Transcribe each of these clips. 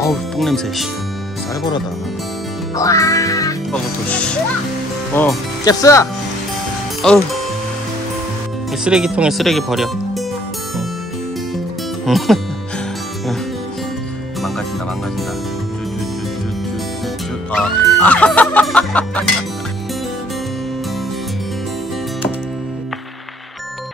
아우 똥냄새 씨. 쌀벌하다. 아우 또씨어 잽스야 어우. 이 쓰레기통에 쓰레기 버려. 어. 망가진다 망가진다. 아.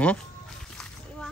응? 이리 와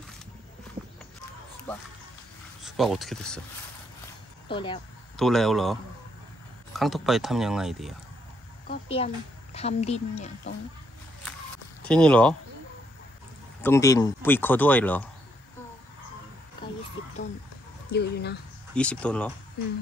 수박 어떻게 됐어? โตแล้ว 또 레올러 강톡바이 탐ยังไงดีอะ ก็เตรียมทำดินเนี่ยตรง ที่นี่เหรอตรงดินปุ๋ยเขาด้วยเหรอ ก็ยี่สิบต้นอยู่อยู่นะ 20돈เหรอ อืม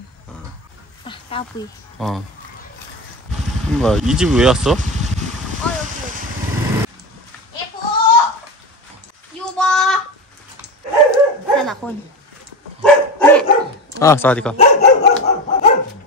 ไปเก้าปี 어. 뭐야, 이 집 왜 왔어? โอ้ยโอเคเอฟูอยู่บอแต่ละคน 아, 사디가.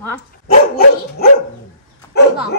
ฮะอุ้ยอุ้ยบอก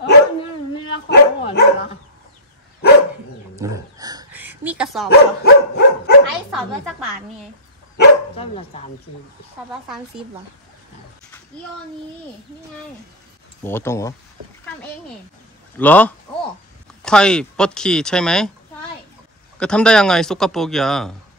เออนี่นี่ละของหัวเลยเหรอ มีกระสอบเหรอไอ้สอบละจักบาทนี่ จ้ำละสามชิ้น สอบละสามสิบเหรออีโอนี้นี่ไง 뭐 어떤 거? ทำเองเห็น 러? โอ้ 타이 뻗키 차이마이? ใช่ 그 탐다양아이 쏙까뻑이야. ต้อง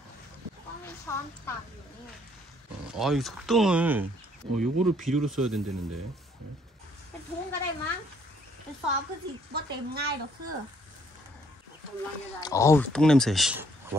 아, 이 속등을. 어, 요거를 비료로 써야 된다는데. เป็นทุงก็ได้มั้งเป็นซอฟคือสิว่าเต็มง่ายหรอกคือ 아우, 똥냄새, 씨. 와.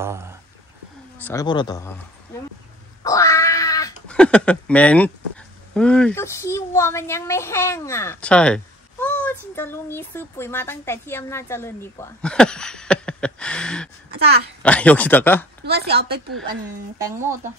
쌀벌하다. ว้า 맨. 으이, ก็ขี้วัวมันยังไม่แห้งอ่ะ 차이. โอ้ชินจะรู้งี้ซื้อปุ๋ยมาตั้งแต่ที่อำนาจเจริญดีกว่าจ้ะ 아, 여기다가? หรือว่าสิเอาไปปลูกอันแตงโมตัว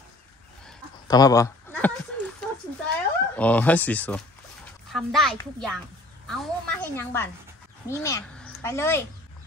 담아봐. น่าสนใจสนใจเออ 어, 할 수 있어. ทำได้ทุกอย่าง เอามาให้ยังบันนี่แม่ ไปเลย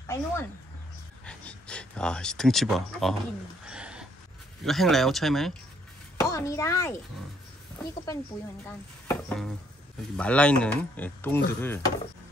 ไปนู่น 아, 씨, 등치 봐. น่าจะ 아. กิน 이거 행라요, 차이마이? อ๋ออันนี้ได้ นี่ก็เป็นปุ๋ยเหมือนกัน 어, 여기 말라있는 예, 똥들을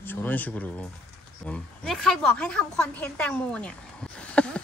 저런 식으로. 음. เนี่ยใครบอกให้ทำคอนเทนต์แตงโมเนี่ยฮะ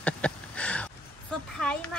เซอร์ไพรส์ไหม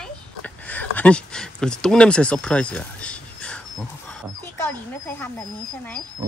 아니, 그래서 똥냄새 서프라이즈야. 씨. ที่เกาหลีไม่เคยทำแบบนี้ใช่ไหม 어.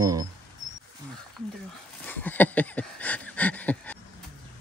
ดู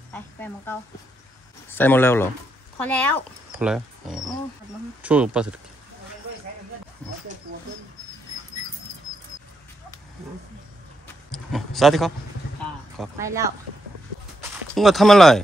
ไปไปหมองเกา 사이멀레올러. พอแล้ว 털라요? 어. โอ้ขับมา 줘, 오빠 이렇게. 어, 사디가? ไปแล้ว 뭔가 타말라이.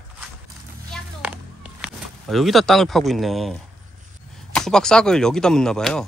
아, 여기다 땅을 파고 있네. 수박 싹을 여기다 묻나 봐요.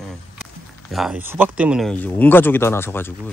예. 야이 수박 때문에 이제 온 가족이 다 나서 가지고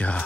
이야.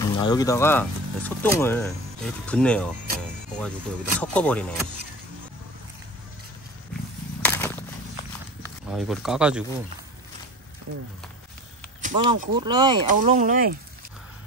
음, 아 여기다가 소똥을 이렇게 붓네요. 예. 가지고 여기다 섞어버리네. 아 이걸 까가지고. 음. บ่ต้องขุดเลย เอาลงเลย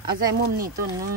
เอาใส่มุมนี่ต้นหนึง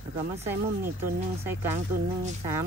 แล้วก็มาใส่มุมนี่ต้นหนึงใส่กลางต้นหนึงอีกสาม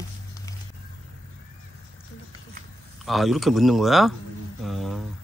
아, 이렇게 묻는 거야? 어.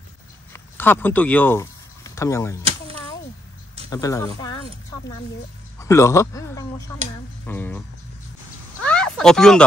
타 폰똑이요. 탐양아이. เป็นไร 안 ชอบ 뺄라요. น้ำชอบน้ำเยอะ 흘러? อืมแตงโมชอบน้ 음. ำอ้าฝน 어, ต 비 ก 온다.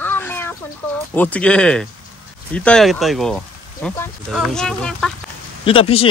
อ้าวแมวฝนตก 어떻게 이따 해야겠다, 이거. เดี๋ยวก่อน เดี๋ยว เออ เดี๋ยว แห้งแห้งปะ 일단 피신.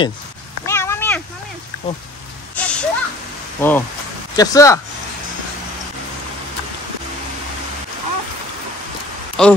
어. cap스야! 어우.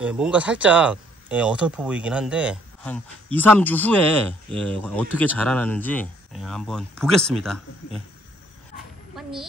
예, 뭔가 살짝 예, 어설퍼 보이긴 한데 한 2, 3주 후에 예, 어떻게 자라나는지 예, 한번 보겠습니다. 예. วันนี้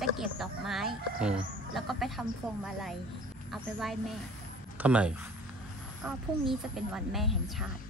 จะเก็บดอกไม้ 예. แล้วก็ไปทำพวงมาลัย เอาไปไหว้แม่ 가만히. ก็พรุ่งนี้จะเป็นวันแม่แห่งชาติ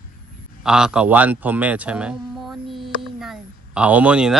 아, 아까 완 펌매 โอ 채매. โมนีนัน 아 어머니나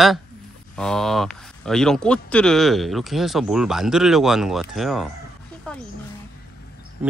어, 어, 이런 꽃들을 이렇게 해서 뭘 만들려고 하는 것 같아요. ที่เกาหลีมีไหม 미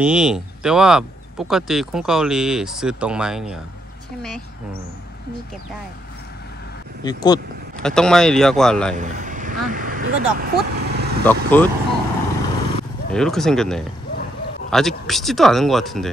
때와 똑같이 콩가올리 쓰 떡마인이야. ใช่ไหม 음. มีเก็บได้ 이꽃 아, 떡마인 리아고 알라이네. อ่ะนี่ก็ดอกพุธ 넉풋 네, 이렇게 생겼네. 아직 피지도 않은 것 같은데.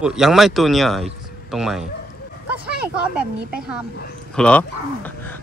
어, 양마이 돈이야 떡마이 ก็ใช่เขาเอาแบบนี้ไปท 몰라?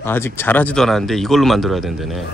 아직 잘하지도 않았는데 이걸로 만들어야 된다네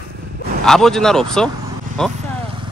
아버지 날 없어? 어?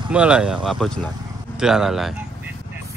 ำ 뭐할라야 아버지 날 드아날라이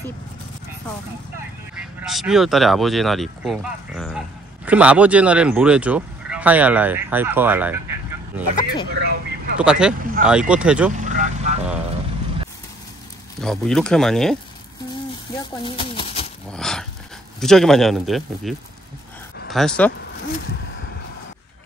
สิบสอง 12월 달에 아버지의 날이 있고 예. 그럼 아버지의 날엔 뭘 해줘? 하이알라이 하이퍼알라이 네. โอเค 똑같아? 아 이 꽃 해줘? 아. 야뭐 이렇게 많이 해? อืมเยอะกว่านี้อีก 와 무지하게 많이 하는데 여기 다 했어?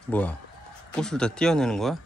뭐야 꽃을 다 띄어내는 거야?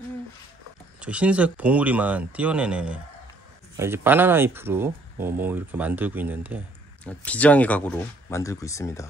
응. 저 흰색 봉우리만 띄어내네 아, 이제 바나나 잎으로 뭐, 뭐 이렇게 만들고 있는데 비장의 각으로 만들고 있습니다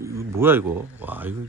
이거 뭐야 이거 와 이거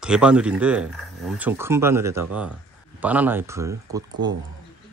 대바늘인데 엄청 큰 바늘에다가 바나나 잎을 꽂고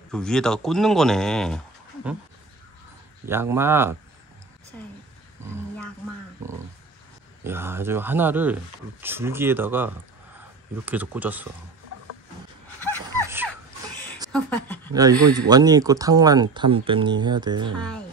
그 위에다가 꽂는 거네 응? 양막 ใช่อันนี้ยากมาก 야, 저 하나를 줄기에다가 이렇게 해서 꽂았어. 야, 이거 이제 완니 거 탕만 탐 뺨니 해야 돼. ใช่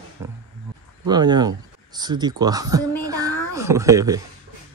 뭐야, 그냥 쓰디과. ซื้อไม่ได้ 왜, 왜?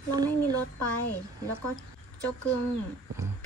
เราไม่มีรถไป แล้วก็โจกึม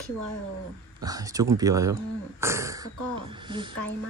คิวไอโอ 아, 아, 조금 비와요. 응. 그거 육가이 마.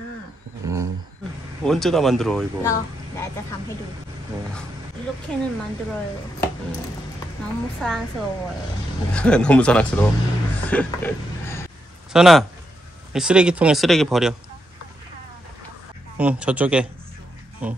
응. 음. 언제 음. 다 만들어 이거? 나 내가 담해도. 어. 이렇게는 만들어요. 응. 너무 사랑스러워요. 너무 사랑스러워. 선아, 이 쓰레기통에 쓰레기 버려. 응, 저쪽에. 응.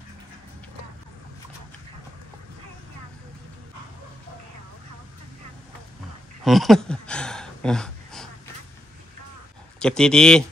깹디디.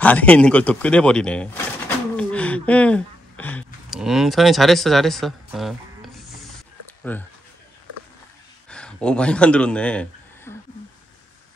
안에 있는 걸 또 꺼내버리네. 음, 선이 잘했어, 잘했어. 어. 그래. 오, 많이 만들었네.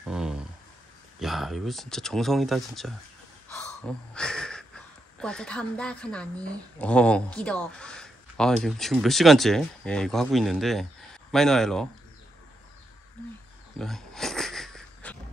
어. 야, 이거 진짜 정성이다, 진짜. กว่าจะทำได้ขนาดนี้ 어. กี่ดอก 아, 지금, 지금 몇 시간째, 예, 이거 하고 있는데, 마이너아일러. 네.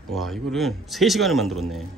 와, 이거를 3시간을 만들었네.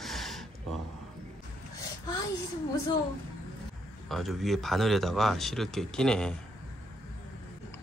와. 아, 이제 무서워. 아, 저 위에 바늘에다가 실을 끼, 끼네.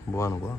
뭐 하는 거야?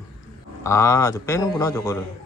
아, 저 빼는구나, 저거를.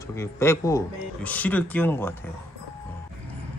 저기 빼고 이 실을 끼우는 것 같아요. 어.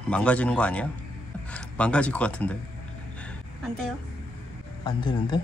망가지는 거 아니야? 망가질 것 같은데. 안 돼요? 안 되는데?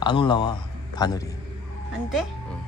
안 올라와, 바늘이. 안 돼? 어,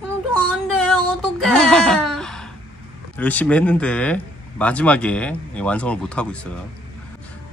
저안 돼요. 어떡해. 열심히 했는데, 마지막에 완성을 못하고 있어요.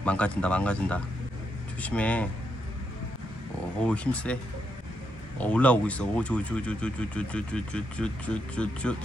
망가진다, 망가진다. 조심해. 오, 오 힘세. 어, 올라오고 있어. 오, 조, 조, 조, 조, 조, 조, 조, 조, 조, 조, 조, 조, 조.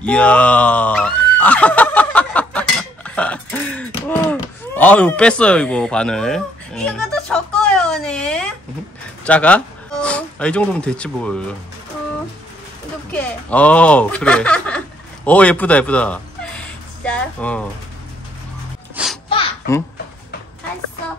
이야. 아유, 뺐어요, 이거, 바늘. 응. 이것도 적어요, 네. 작아? 어, 아, 이 정도면 됐지, 뭘. 어, 이렇게. 어, 그래. 어, 예쁘다, 예쁘다. 진짜요? 어. 오빠! 응? 했어.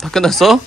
다 끝났어?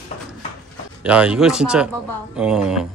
야, 이걸 진짜. 봐봐. 어.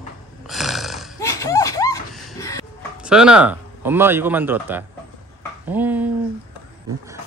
서연아, 엄마 이거 만들었다. 음.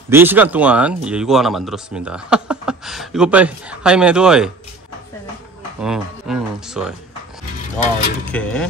4시간 동안 예, 이거 하나 만들었습니다. 이거 빨리 하이메 도이. 응, 응, 쏘이. 아, 이렇게.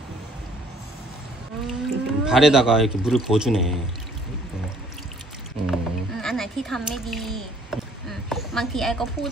발에다가 이렇게 물을 부어주네. 응. 응. อืมอันไหนที่ทำไม่ดีอืมบางทีไอ้ก็พูด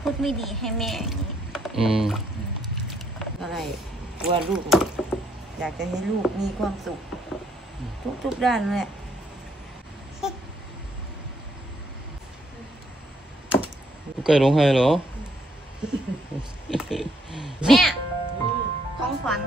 พูดไม่ดีให้แม่อย่างนี้ 응. อะไรกลัวลูก อยากจะให้ลูกมีความสุข ทุกๆด้านแหละ 국가에 롱하이러. แม่ของขวัญ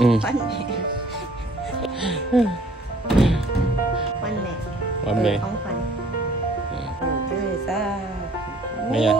응. วันแม่วัน 왔네. 왔네. 왕판. 그래서 뭐야?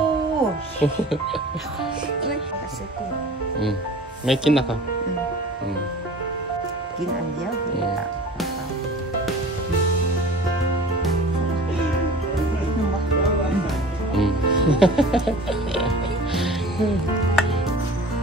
응. 맥긴 나가. 네. 응. 응. 긴 안돼요? 응.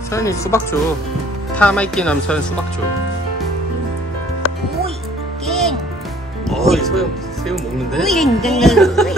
서연이 수박 줘. 파마 있긴 하면 서연 수박 줘. 어이 서연 새우 먹는데? ๆกินจังเลย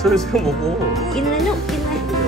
서연 새우 먹어. กินเลยลูกกินเลย 야,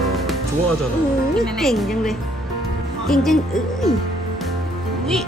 좋아하잖아. อืมเก่งจังเลยเก่งจังเอ้ย อุ้ย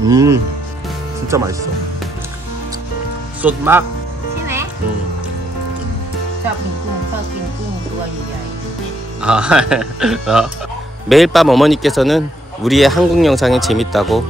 음, 진짜 맛있어. 쏟막. ใช่ไหม 음. ชอบกินกุ้งชอบกินกุ้งตัวใหญ่ 아, 어. 매일 밤 어머니께서는 우리의 한국 영상이 재밌다고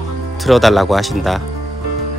틀어달라고 하신다.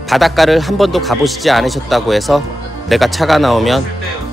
바닷가를 한 번도 가보시지 않으셨다고 해서 내가 차가 나오면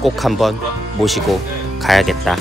꼭 한번 모시고 가야겠다.